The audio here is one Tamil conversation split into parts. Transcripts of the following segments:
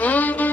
Mm-hmm.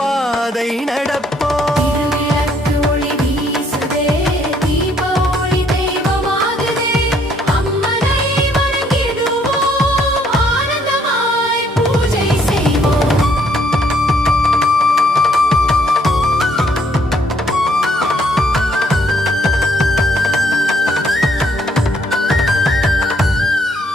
பாதை நடப்போ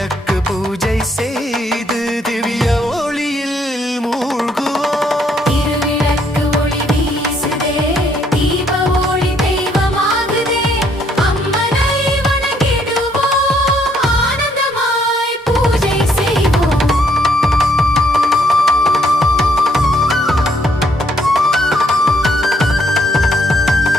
விளக்கு பூஜை செய்து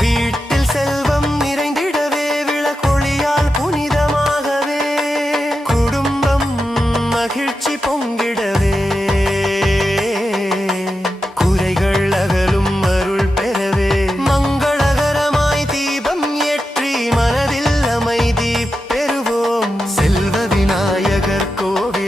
வீட்டில் செல்வ